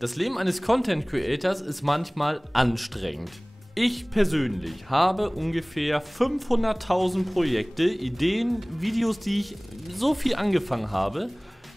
Das Leben eines Content Creators ist manchmal anstrengend. Ich persönlich habe ungefähr 500.000 Projekte, Ideen, Videos, die ich so viel angefangen habe.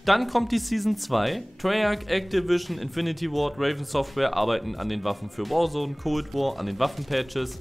Dann kommt die Season 2. Treyarch, Activision, Infinity Ward, Raven Software arbeiten an den Waffen für Warzone, Cold War, an den Waffenpatches.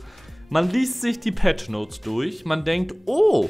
Man liest sich die Patch Notes durch, man denkt, oh,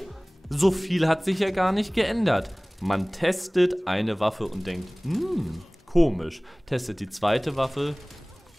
so viel hat sich ja gar nicht geändert. Man testet eine Waffe und denkt, hm, komisch. Testet die zweite Waffe,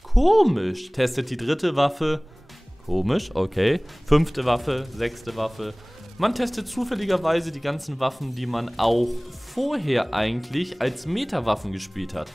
komisch. Testet die dritte Waffe, komisch, okay. Fünfte Waffe, sechste Waffe. Man testet zufälligerweise die ganzen Waffen, die man auch vorher eigentlich als Meta-Waffen gespielt hat.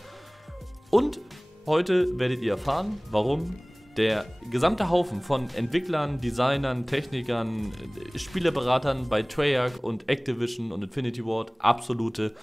Und heute werdet ihr erfahren, warum der gesamte Haufen von Entwicklern, Designern, Technikern, Spieleberatern bei Treyarch und Activision und Infinity Ward absolute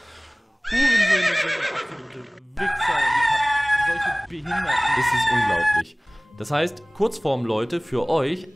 Hurensöhne sind und absolute Wichser. Ich hab solche Behinderten. Das ist unglaublich. Das heißt, Kurzform, Leute, für euch,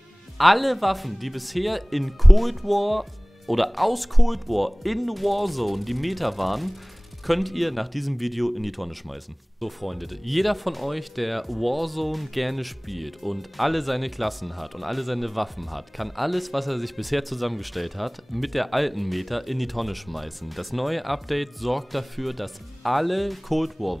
alle Waffen, die bisher in Cold War oder aus Cold War in Warzone die Meta waren, könnt ihr nach diesem Video in die Tonne schmeißen. So Freunde, jeder von euch, der Warzone gerne spielt und alle seine Klassen hat und alle seine Waffen hat, kann alles, was er sich bisher zusammengestellt hat, mit der alten Meta in die Tonne schmeißen. Das neue Update sorgt dafür, dass alle Cold War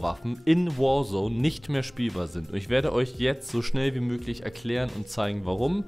Waffen in Warzone nicht mehr spielbar sind. Und ich werde euch jetzt so schnell wie möglich erklären und zeigen, warum.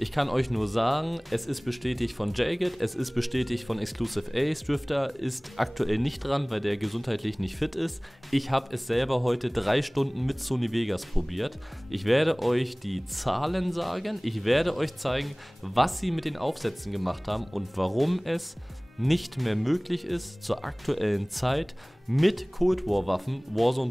Ich kann euch nur sagen, es ist bestätigt von Jagged, es ist bestätigt von Exclusive Ace. Drifter ist aktuell nicht dran, weil der gesundheitlich nicht fit ist. Ich habe es selber heute drei Stunden mit Sony Vegas probiert. Ich werde euch die Zahlen sagen, ich werde euch zeigen, was sie mit den Aufsätzen gemacht haben und warum es nicht mehr möglich ist, zur aktuellen Zeit mit Cold War Waffen Warzone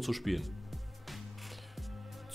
zu spielen.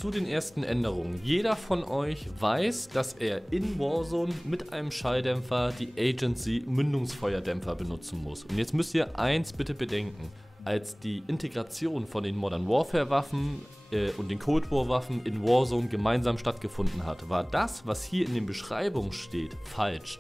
Zu den ersten Änderungen. Jeder von euch weiß, dass er in Warzone mit einem Schalldämpfer die Agency Mündungsfeuerdämpfer benutzen muss. Und jetzt müsst ihr eins bitte bedenken. Als die Integration von den Modern Warfare Waffen äh, und den Cold War Waffen in Warzone gemeinsam stattgefunden hat, war das, was hier in den Beschreibungen steht, falsch.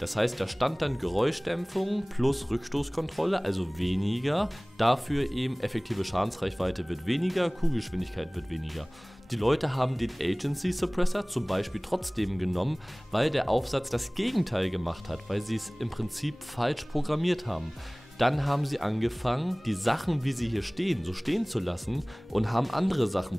Das heißt, da stand dann Geräuschdämpfung plus Rückstoßkontrolle, also weniger. Dafür eben effektive Schadensreichweite wird weniger, Kugelgeschwindigkeit wird weniger. Die Leute haben den Agency Suppressor zum Beispiel trotzdem genommen, weil der Aufsatz das Gegenteil gemacht hat, weil sie es im Prinzip falsch programmiert haben. Dann haben sie angefangen, die Sachen, wie sie hier stehen, so stehen zu lassen und haben andere Sachen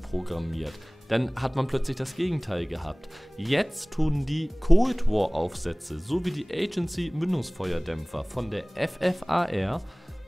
programmiert dann hat man plötzlich das Gegenteil gehabt. Jetzt tun die Cold War Aufsätze sowie die Agency Mündungsfeuerdämpfer von der FFAR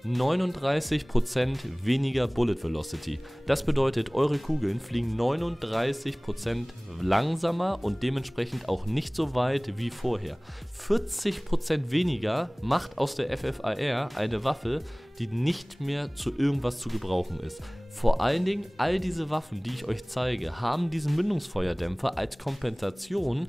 39% weniger Bullet Velocity. Das bedeutet, eure Kugeln fliegen 39% langsamer und dementsprechend auch nicht so weit wie vorher. 40% weniger macht aus der FFAR eine Waffe, die nicht mehr zu irgendwas zu gebrauchen ist. Vor allen Dingen, all diese Waffen, die ich euch zeige, haben diesen Mündungsfeuerdämpfer als Kompensation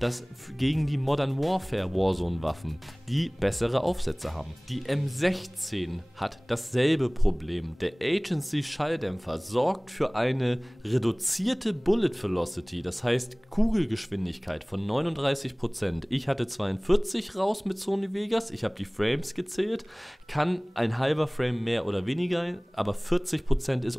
dass gegen die Modern Warfare Warzone Waffen, die bessere Aufsätze haben. Die M16 hat dasselbe Problem. Der Agency Schalldämpfer sorgt für eine reduzierte Bullet Velocity, das heißt Kugelgeschwindigkeit von 39%. Ich hatte 42 raus mit Sony Vegas, ich habe die Frames gezählt, kann ein halber Frame mehr oder weniger, aber 40% ist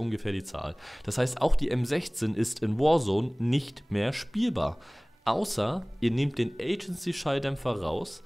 ungefähr die Zahl. Das heißt, auch die M16 ist in Warzone nicht mehr spielbar. Außer ihr nehmt den Agency-Schalldämpfer raus,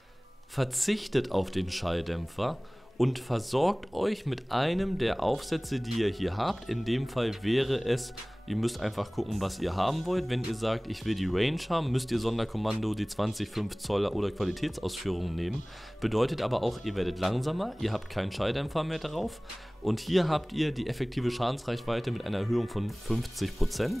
verzichtet auf den Schalldämpfer und versorgt euch mit einem der Aufsätze, die ihr hier habt. In dem Fall wäre es, ihr müsst einfach gucken, was ihr haben wollt. Wenn ihr sagt, ich will die Range haben, müsst ihr Sonderkommando die 20,5 Zoll oder Qualitätsausführungen nehmen. Bedeutet aber auch, ihr werdet langsamer, ihr habt keinen Schalldämpfer mehr drauf. Und hier habt ihr die effektive Schadensreichweite mit einer Erhöhung von 50%.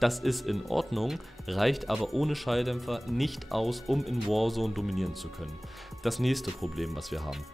Das ist in Ordnung, reicht aber ohne Schalldämpfer nicht aus, um in Warzone dominieren zu können. Das nächste Problem, was wir haben.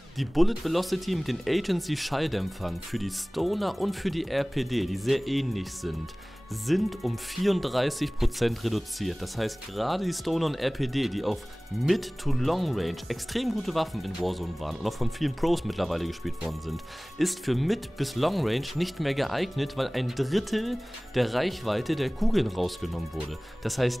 Die Bullet Velocity mit den Agency Schalldämpfern für die Stoner und für die RPD, die sehr ähnlich sind, sind um 34% reduziert. Das heißt, gerade die Stoner und RPD, die auf Mid to Long Range extrem gute Waffen in Warzone waren und auch von vielen Pros mittlerweile gespielt worden sind, ist für Mid bis Long Range nicht mehr geeignet, weil ein Drittel der Reichweite der Kugeln rausgenommen wurde. Das heißt,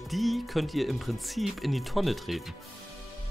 die könnt ihr im Prinzip in die Tonne treten.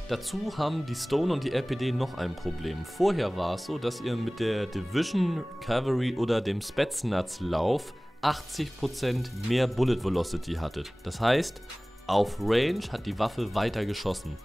Dazu haben die Stone und die RPD noch ein Problem. Vorher war es so, dass ihr mit der Division, Cavalry oder dem Spetsnaz-Lauf 80% mehr Bullet Velocity hattet. Das heißt, auf Range hat die Waffe weiter geschossen.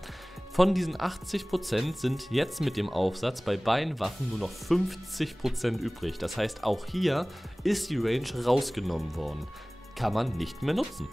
Von diesen 80% sind jetzt mit dem Aufsatz bei beiden Waffen nur noch 50% übrig. Das heißt, auch hier ist die Range rausgenommen worden. Kann man nicht mehr nutzen.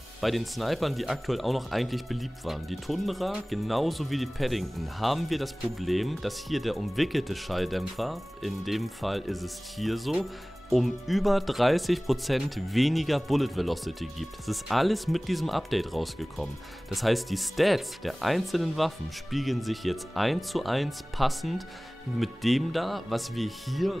Bei den Snipern, die aktuell auch noch eigentlich beliebt waren, die Tundra genauso wie die Paddington, haben wir das Problem, dass hier der umwickelte Schalldämpfer, in dem Fall ist es hier so, um über 30% weniger Bullet Velocity gibt. Das ist alles mit diesem Update rausgekommen. Das heißt, die Stats der einzelnen Waffen spiegeln sich jetzt 1 zu 1 passend mit dem da, was wir hier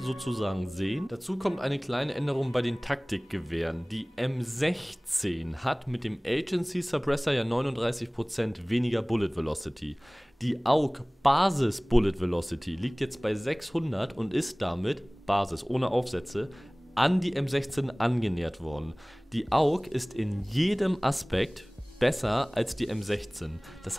sozusagen sehen. Dazu kommt eine kleine Änderung bei den Taktikgewehren. Die M16 hat mit dem Agency Suppressor ja 39% weniger Bullet Velocity. Die AUG Basis Bullet Velocity liegt jetzt bei 600 und ist damit, Basis ohne Aufsätze, an die M16 angenähert worden. Die AUG ist in jedem Aspekt besser als die M16. Das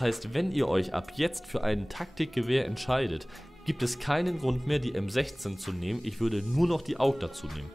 heißt, wenn ihr euch ab jetzt für ein Taktikgewehr entscheidet, gibt es keinen Grund mehr, die M16 zu nehmen. Ich würde nur noch die AUG dazu nehmen.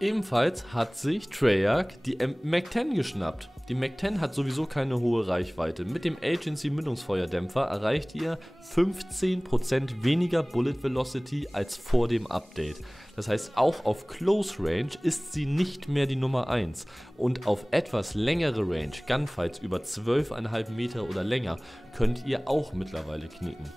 Ebenfalls hat sich Treyarch die Mac-10 geschnappt. Die Mac-10 hat sowieso keine hohe Reichweite. Mit dem Agency Mündungsfeuerdämpfer erreicht ihr 15% weniger Bullet Velocity als vor dem Update. Das heißt, auch auf Close Range ist sie nicht mehr die Nummer 1. Und auf etwas längere Range, Gunfights über 12,5 Meter oder länger, könnt ihr auch mittlerweile knicken.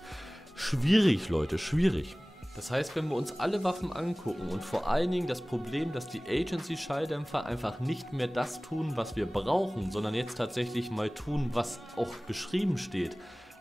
Schwierig, Leute, schwierig. Das heißt, wenn wir uns alle Waffen angucken und vor allen Dingen das Problem, dass die Agency-Schalldämpfer einfach nicht mehr das tun, was wir brauchen, sondern jetzt tatsächlich mal tun, was auch beschrieben steht,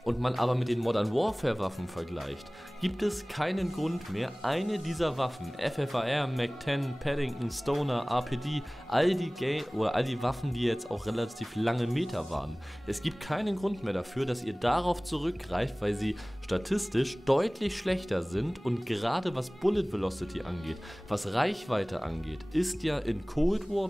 und man aber mit den Modern Warfare Waffen vergleicht, gibt es keinen Grund mehr, eine dieser Waffen, FFAR, MAC-10, Paddington, Stoner, RPD, all die Game oder all die Waffen, die jetzt auch relativ lange Meter waren. Es gibt keinen Grund mehr dafür, dass ihr darauf zurückgreift, weil sie statistisch deutlich schlechter sind und gerade was Bullet Velocity angeht, was Reichweite angeht, ist ja in Cold War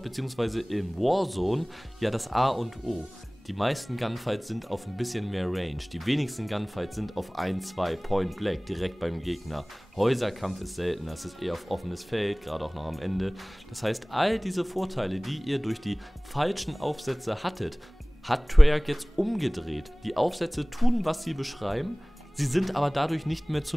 bzw. im Warzone ja das A und O. Die meisten Gunfights sind auf ein bisschen mehr Range. Die wenigsten Gunfights sind auf 1, 2, Point Black, direkt beim Gegner. Häuserkampf ist seltener, es ist eher auf offenes Feld, gerade auch noch am Ende. Das heißt, all diese Vorteile, die ihr durch die falschen Aufsätze hattet, hat Treyarch jetzt umgedreht. Die Aufsätze tun, was sie beschreiben, Sie sind aber dadurch nicht mehr zu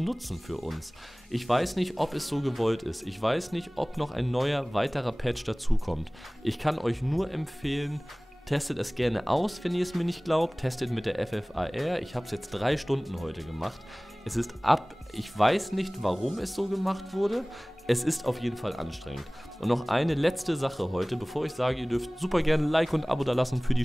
nutzen für uns. Ich weiß nicht, ob es so gewollt ist. Ich weiß nicht, ob noch ein neuer weiterer Patch dazukommt. Ich kann euch nur empfehlen, Testet es gerne aus, wenn ihr es mir nicht glaubt. Testet mit der FFAR. Ich habe es jetzt drei Stunden heute gemacht. Es ist ab, ich weiß nicht, warum es so gemacht wurde. Es ist auf jeden Fall anstrengend. Und noch eine letzte Sache heute, bevor ich sage, ihr dürft super gerne Like und Abo da lassen für die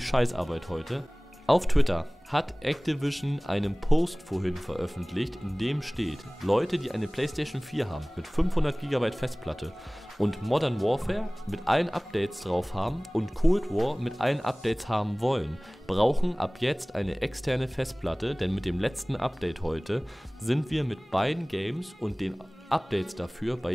Scheißarbeit heute. Auf Twitter hat Activision einen Post vorhin veröffentlicht, in dem steht, Leute, die eine PlayStation 4 haben mit 500 GB Festplatte und Modern Warfare mit allen Updates drauf haben und Cold War mit allen Updates haben wollen, brauchen ab jetzt eine externe Festplatte, denn mit dem letzten Update heute sind wir mit beiden Games und den Updates dafür bei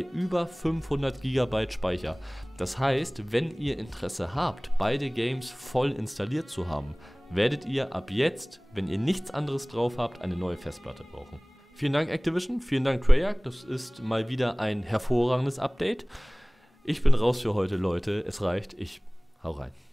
über 500 GB Speicher. Das heißt, wenn ihr Interesse habt, beide Games voll installiert zu haben, werdet ihr ab jetzt, wenn ihr nichts anderes drauf habt, eine neue Festplatte brauchen. Vielen Dank Activision, vielen Dank Treyarch, das ist mal wieder ein hervorragendes Update. Ich bin raus für heute, Leute, es reicht, ich hau rein.